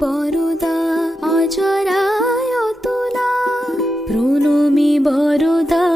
বরদা, অজরায় তুলা। প্রণমী বরদা,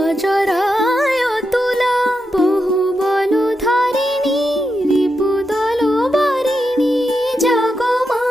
অজরায় তুলা। বহু বল ধারিণী রিপুদল বারিণী জগমা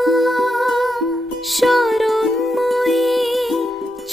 শরণময়ী,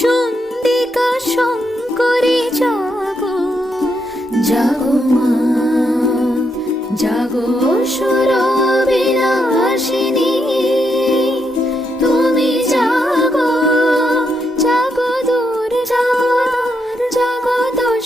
চন্দিকা শঙ্করী, জগ। জগমা জাগো সুরা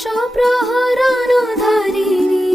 সপ্রহরণ ধারিণী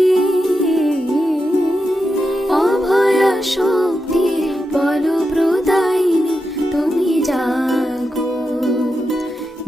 অভয়া শক্তি বলপ্রদায়িনী তুমি জাগো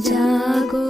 জাগো।